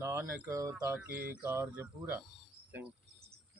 ਨਾਨਕ ਤਾਕੇ ਕਾਰਜ ਪੂਰਾ?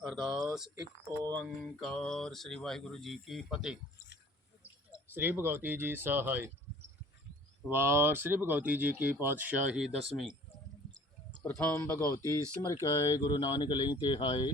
ਅਰਦਾਸ ਇੱਕ ਓੰਕਾਰ ਸ੍ਰੀ ਵਾਹਿਗੁਰੂ ਜੀ ਕੀ ਫਤਿਹ। ਸ੍ਰੀ ਭਗਵਤੀ ਜੀ ਸਹਾਇ। ਵਾਰ ਸ੍ਰੀ ਭਗਵਤੀ ਜੀ ਕੀ ਪਾਤਸ਼ਾਹੀ ਦਸਵੀਂ। ਪ੍ਰਥਮ ਭਗਵਤੀ ਸਿਮਰ ਕੈ ਗੁਰੂ ਨਾਨਕ ਲਈ ਤੇ ਹਾਏ।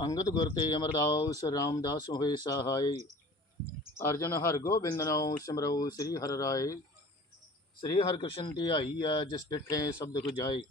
ਅੰਗਦ ਗੁਰ ਤੇ ਅਮਰਦਾਸ ਰਾਮਦਾਸ ਹੋਏ ਸਹਾਇ ਅਰਜਨ ਹਰ ਗੋਬਿੰਦ ਨਾਉ ਸਿਮਰੋ ਸ੍ਰੀ ਹਰਿ ਰਾਏ। ਸ੍ਰੀ ਹਰਿ ਕ੍ਰਿਸ਼ਨ ਧਿਆਈ ਹੈ ਜਿਸ ਡਿਠੇ ਸ਼ਬਦ ਗੁਜਾਈ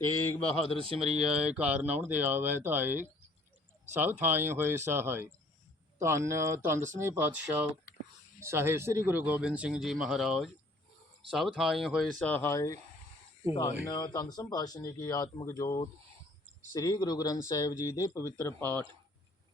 ਤੇਗ ਬਹਾਦਰ ਸਿਮਰਿਐ ਘਰ ਨਾਉਣ ਦੇ ਆਵੈ ਧਾਏ। ਸਭ ਥਾਈ ਹੋਏ ਸਹਾਇ ਧੰਨ ਧੰਨ ਦਸਵੇਂ ਪਾਤਸ਼ਾਹ। ਸਾਹਿਬ ਸ੍ਰੀ ਗੁਰੂ ਗੋਬਿੰਦ ਸਿੰਘ ਜੀ ਮਹਾਰਾਜ। ਸਭ ਥਾਈ ਹੋਏ ਸਹਾਇ ਧੰਨ ਧੰਨ ਸੰਭਾਸ਼ਣੀ ਕੀ ਆਤਮਿਕ ਜੋਤ। ਸ੍ਰੀ ਗੁਰੂ ਗ੍ਰੰਥ ਸਾਹਿਬ ਜੀ ਦੇ ਪਵਿੱਤਰ ਪਾਠ।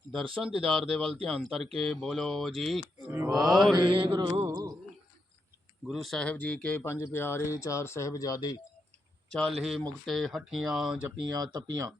ਦਰਸ਼ਨ ਦਿਦਾਰ ਦੇ ਵੱਲ ਧਿਆਨ ਕਰਕੇ ਬੋਲੋ ਜੀ। ਵਾਹਿਗੁਰੂ। ਗੁਰੂ ਸਾਹਿਬ ਜੀ ਕੇ ਪੰਜ ਪਿਆਰੇ ਚਾਰ ਸਾਹਿਬਜ਼ਾਦੇ ਚੱਲ ਹੀ ਮੁਕਤੇ ਹੱਠੀਆਂ ਜਪੀਆਂ ਤਪੀਆਂ।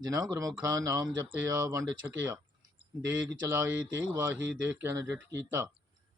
ਜਿਨ੍ਹਾਂ ਗੁਰਮੁਖਾਂ ਨਾਮ ਜਪਿਆ ਵੰਡ ਛਕਿਆ। ਦੇਗ ਚਲਾਈ ਤੇਗ ਵਾਹੀ ਦੇਖ ਕੇ ਅਨਡਿਠ ਕੀਤਾ।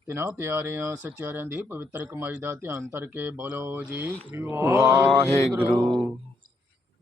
ਤਿਨਾਂ ਪਿਆਰਿਆਂ ਸੱਚਿਆਰਿਆਂ ਦੀ ਪਵਿੱਤਰ ਕਮਾਈ ਦਾ ਧਿਆਨ ਕਰਕੇ ਬੋਲੋ ਜੀ ਵਾਹਿਗੁਰੂ।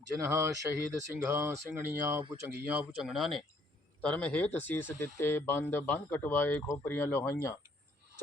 ਜਿਨ੍ਹਾਂ ਸ਼ਹੀਦ ਸਿੰਘਾਂ ਸਿੰਘਣੀਆਂ ਪੁਚੰਗੀਆਂ ਪੁਚੰਗਣਾ ਨੇ ਧਰਮ ਹੇਤ ਸੀਸ ਦਿੱਤੇ ਬੰਦ ਬੰਦ ਕਟਵਾਏ ਖੋਪਰੀਆਂ ਲੋਹਾਈਆਂ।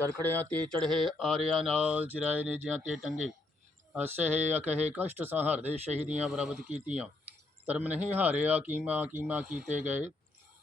ਚਰਖੜਿਆਂ ਤੇ ਚੜ੍ਹੇ ਆਰਿਆਂ ਨਾਲ ਜਿਰਾਏ ਨੇ ਜਿਆਂ ਤੇ ਟੰਗੇ। ਅਸਹਿ ਅਕਹੇ ਕਸ਼ਟ ਸਹਾਰਦੇ ਸ਼ਹੀਦੀਆਂ ਬਰਾਬਤ ਕੀਤੀਆਂ। ਧਰਮ ਨਹੀਂ ਹਾਰਿਆ ਕੀਮਾ ਕੀਮਾ ਕੀਤੇ ਗਏ।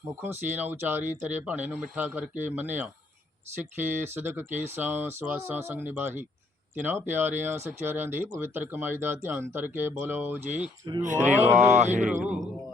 ਮੁਖੋਂ ਸੀ ਨਾ ਉਚਾਰੀ ਤੇਰੇ ਭਾਣੇ ਨੂੰ ਮਿੱਠਾ ਕਰਕੇ ਮੰਨਿਆ। ਸਿੱਖੇ ਸਦਕ ਕੇਸਾਂ ਸਵਾਸਾਂ ਸੰਗ ਨਿਬਾਹੀ ਤਿਨਾਂ ਪਿਆਰਿਆਂ ਸੱਚਿਆਰਿਆਂ ਦੀ ਪਵਿੱਤਰ ਕਮਾਈ ਦਾ ਧਿਆਨ ਕਰਕੇ ਬੋਲੋ ਜੀ। ਸ੍ਰੀ ਵਾਹਿਗੁਰੂ।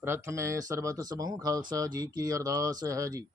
ਪ੍ਰਥਮੇ ਸਰਬਤ ਸਮੂਹ ਖਾਲਸਾ ਜੀ ਕੀ ਅਰਦਾਸ ਹੈ ਜੀ।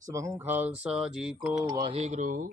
ਸਮੂਹ ਖਾਲਸਾ ਜੀ ਕੋ ਵਾਹਿਗੁਰੂ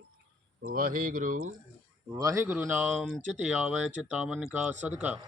ਵਾਹਿਗੁਰੂ ਵਾਹਿਗੁਰੂ ਨਾਮ ਚਿਤ ਆਵੇ, ਚਿਤਾਵਨ ਕਾ ਸਦਕਾ।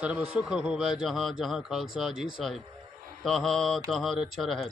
ਸਰਬ ਸੁਖ ਹੋਵੇ ਜਹਾਂ ਜਹਾਂ ਖਾਲਸਾ ਜੀ ਸਾਹਿਬ। ਤਹਾਂ ਤਹਾਂ ਰਛ ਰਹਿ।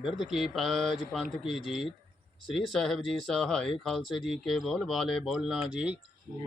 ਬਿਰਧ ਕੀ ਪੈਜ ਪੰਥ ਕੀ ਜੀਤ। ਸ੍ਰੀ ਸਾਹਿਬ ਜੀ ਸਹਾਇ, ਖਾਲਸੇ ਜੀ ਕੇ ਬੋਲ ਵਾਲੇ ਬੋਲਣਾ ਜੀ।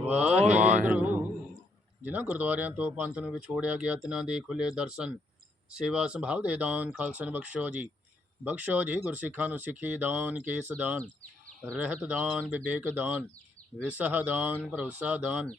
ਵਾਹਿਗੁਰੂ। ਜਿਨ੍ਹਾਂ ਗੁਰਦੁਆਰਿਆਂ ਤੋਂ ਪੰਥ ਨੂੰ ਵਿਛੋੜਿਆ ਗਿਆ ਤਿਨਾਂ ਦੇ ਖੁੱਲੇ ਦਰਸ਼ਨ, ਸੇਵਾ ਸੰਭਾਲ ਦੇ ਦਾਨ ਖਾਲਸਨ ਬਖਸ਼ੋ ਜੀ। ਬਖਸ਼ੋ ਜੀ ਗੁਰਸਿੱਖਾਂ ਨੂੰ ਸਿੱਖੀ ਦਾਨ ਕੇਸ ਦਾਨ ਰਹਿਤ ਦਾਨ ਵਿਵੇਕ ਦਾਨ ਵਿਸਹ ਦਾਨ ਭਰੋਸਾ ਦਾਨ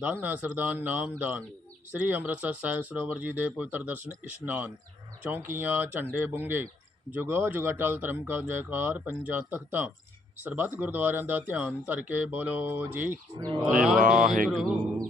ਦਾਨ ਸਰਦਾਨ ਨਾਮ ਦਾਨ। ਸ੍ਰੀ ਅੰਮ੍ਰਿਤਸਰ ਸਾਹਿਬ ਸਰੋਵਰ ਜੀ ਦੇ ਪਵਿੱਤਰ ਦਰਸ਼ਨ ਇਸ਼ਨਾਨ ਚੌਂਕੀਆਂ ਝੰਡੇ ਬੁੰਗੇ ਜੁਗੋ ਜੁਗ ਅਟਲ ਧਰਮ ਕਾ ਜੈਕਾਰ ਪੰਜਾ ਤਖਤਾਂ ਸਰਬੱਤ ਗੁਰਦੁਆਰਿਆਂ ਦਾ ਧਿਆਨ ਧਰ ਕੇ ਬੋਲੋ ਜੀ। ਵਾਹਿਗੁਰੂ।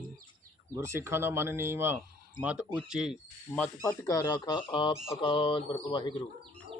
ਗੁਰਸਿੱਖਾਂ ਦਾ ਮਨ ਨੀਵਾ ਮਤ ਉੱਚੀ ਮਤ ਪਤ ਕਾ ਰਾਖਾ ਆਪ ਅਕਾਲ ਪੁਰਖ ਵਾਹਿਗੁਰੂ।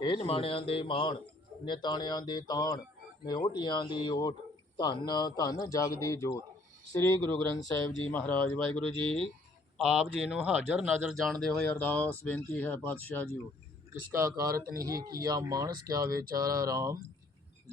ਇਹ ਨਿਮਾਣਿਆਂ ਦੇ ਮਾਣ, ਨੇਤਾਣਿਆਂ ਦੇ ਤਾਣ ਨਿਓਟੀਆਂ ਦੀ ਓਟ, ਧੰਨ ਧੰਨ ਜਗ ਦੀ ਜੋਤ। ਸ੍ਰੀ ਗੁਰੂ ਗ੍ਰੰਥ ਸਾਹਿਬ ਜੀ ਮਹਾਰਾਜ, ਵਾਹਿਗੁਰੂ ਜੀ, ਆਪ ਜੀ ਨੂੰ ਹਾਜ਼ਰ ਨਾਜ਼ਰ ਜਾਣਦੇ ਹੋਏ ਅਰਦਾਸ ਬੇਨਤੀ ਹੈ ਪਾਤਸ਼ਾਹ ਜੀਓ ਕਿਸਕਾ ਕਾਰਤ ਨਹੀਂ ਕੀਆ ਮਾਨਸ ਕਿਆ ਵਿਚਾਰਾ ਰਾਮ।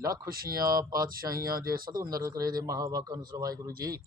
ਲੱਖ ਖੁਸ਼ੀਆਂ ਪਾਤਸ਼ਾਹੀਆਂ ਜੇ ਸਤਿਗੁਰ ਨਰ ਕਰੇ ਦੇ ਮਹਾਵਾਕਾਂ ਅਨੁਸਾਰ, ਵਾਹਿਗੁਰੂ ਜੀ,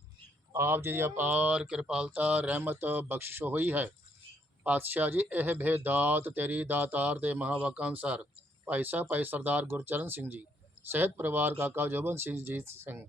ਆਪ ਜੀ ਦੀ ਅਪਾਰ ਕਿਰਪਾਲਤਾ, ਰਹਿਮਤ, ਬਖਸ਼ਿਸ਼ ਹੋਈ ਹੈ। ਪਾਤਸ਼ਾਹ ਜੀ, ਇਹ ਭੇਦਾਤ ਤੇਰੀ ਦਾਤਾਰ ਦੇ ਮਹਾਵਾਕਾਂ ਅਨੁਸਾਰ। ਭਾਈ ਸਾਹਿਬ, ਭਾਈ ਸਰਦਾਰ ਗੁਰਚਰਨ ਸਿੰਘ ਜੀ, ਸਹਿਤ ਪਰਿਵਾਰ ਕਾਕਾ ਜੋਬਨ ਸਿੰਘ ਜੀ ਸਿੰਘ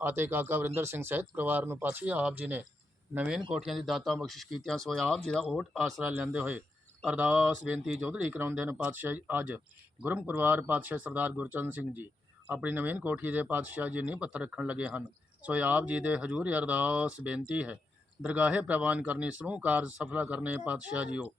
ਅਤੇ ਕਾਕਾ ਵਰਿੰਦਰ ਸਿੰਘ ਸਹਿਤ ਪਰਿਵਾਰ ਨੂੰ ਪਾਤਸ਼ਾਹ ਆਪ ਜੀ ਨੇ ਨਵੀਨ ਕੋਠੀਆਂ ਦੀ ਦਾਤਾ ਬਖਸ਼ਿਸ਼ ਕੀਤੀਆਂ, ਸੋ ਆਪ ਜੀ ਦਾ ਓਟ ਆਸਰਾ ਲੈਂਦੇ ਹੋਏ ਅਰਦਾਸ ਬੇਨਤੀ ਜੋਦੜੀ ਕਰਾਉਂਦੇ ਨੇ ਪਾਤਸ਼ਾਹ ਜੀ, ਅੱਜ ਗੁਰਮ ਪਰਿਵਾਰ ਪਾਤਸ਼ਾਹ ਸਰਦਾਰ ਗੁਰਚਰਨ ਸਿੰਘ ਜੀ ਆਪਣੀ ਨਵੀਨ ਕੋਠੀ ਦੇ ਪਾਤਸ਼ਾਹ ਜੀ ਨੀਂਹ ਪੱਥਰ ਰੱਖਣ ਲੱਗੇ ਹਨ। ਸੋ ਆਪ ਜੀ ਦੇ ਹਜ਼ੂਰ ਅਰਦਾਸ ਬੇਨਤੀ ਹੈ। ਦਰਗਾਹੇ ਪ੍ਰਵਾਨ ਕਰਨੀ, ਸਮੂਹ ਕਾਰਜ ਸਫਲਾ ਕਰਨੇ, ਪਾਤਸ਼ਾਹ ਜੀਓ।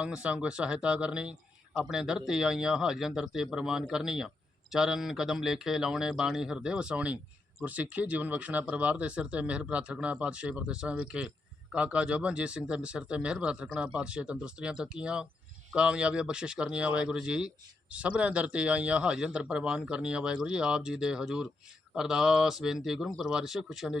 ਅੰਗ ਸੰਗ ਸਹਾਇਤਾ ਕਰਨੀ, ਆਪਣੇ ਦਰ ਤੇ ਆਈਆਂ ਹਾਜ਼ਰਾਂ ਦਰ ਤੇ ਪ੍ਰਵਾਨ ਕਰਨੀਆਂ। ਚਰਨ ਕਦਮ ਲੇਖੇ ਲਾਉਣੇ, ਬਾਣੀ ਹਿਰਦੇ ਵਸਾਉਣੀ। ਗੁਰਸਿੱਖੀ ਜੀਵਨ ਬਖਸ਼ਣਾ, ਪਰਿਵਾਰ ਦੇ ਸਿਰ ਤੇ ਮਿਹਰ ਪ੍ਰਾਰਥਨਾ ਪਾਤਸ਼ਾਹ ਪ੍ਰਤਿਸ਼ਠਾ ਵਿਖੇ। ਕਾਕਾ ਜੋਬਨਜੀਤ ਸਿੰਘ ਦੇ ਸਿਰ ਤੇ ਮਿਹਰ ਪ੍ਰਾਰਥਨਾ ਪਾਤਸ਼ਾਹ ਤੰਦਰੁਸਤੀਆਂ ਤੱਕੀਆਂ। ਕਾਮਯਾਬੀਆਂ ਬਖਸ਼ਿਸ਼ ਕਰਨੀਆਂ, ਵਾਹਿਗੁਰੂ ਜੀ। ਸਭਨਾਂ ਦਰ ਤੇ ਆਈਆਂ ਹਾਜ਼ਰਾਂ ਦਰ ਪ੍ਰਵਾਨ ਕਰਨੀਆਂ, ਵਾਹਿਗੁਰੂ ਜੀ। ਆਪ ਜੀ ਦੇ ਹਜ਼ੂਰ ਅਰਦਾਸ, ਬੇਨਤੀ ਗੁਰੂ ਪਰਿਵਾਰ ਸੇ ਖੁਸ਼ੀਆਂ ਦੇ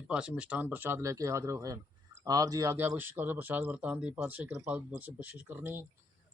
ਪਾਸੇ ਮਿਸ਼ਠਾਨ ਪ੍ਰਸ਼ਾਦ ਲੈ ਕੇ ਹਾਜ਼ਰ ਹੋਏ ਹਨ। ਆਪ ਜੀ ਆਗਿਆ ਬਖਸ਼ ਕਰੋ ਪ੍ਰਸ਼ਾਦ ਵਰਤਾਨ ਦੀ ਪਾਤਸ਼ਾਹ ਕਿਰਪਾ ਬਖਸ਼ ਬਖਸ਼ਿਸ਼ ਕਰਨੀ।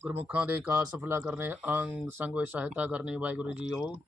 ਗੁਰਮੁਖਾਂ ਦੇ ਕਾਰ ਸਫਲਾ ਕਰਨੇ ਅੰਗ ਸੰਗ ਹੋਏ ਸਹਾਇਤਾ ਕਰਨੀ ਵਾਹਿਗੁਰੂ ਜੀ ਉਹ।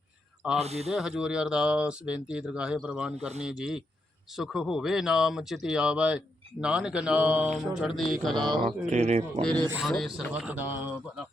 ਆਪ ਜੀ ਦੇ ਹਜ਼ੂਰ ਅਰਦਾਸ ਬੇਨਤੀ ਦਰਗਾਹੇ ਪ੍ਰਵਾਨ ਕਰਨੀ ਜੀ। ਸੁਖ ਹੋਵੇ ਨਾਮ ਚਿਤੀ ਆਵੇ। ਨਾਨਕ ਨਾਮ ਚੜ੍ਹਦੀ ਕਲਾ ਤੇਰੇ ਭਾਣੇ ਸਰਬਤ ਦਾ ਭਲਾ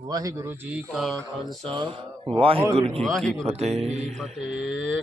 ਵਾਹਿਗੁਰੂ ਜੀ ਕਾ ਖਾਲਸਾ। ਵਾਹਿਗੁਰੂ ਜੀ ਕੀ ਫਤਿਹ।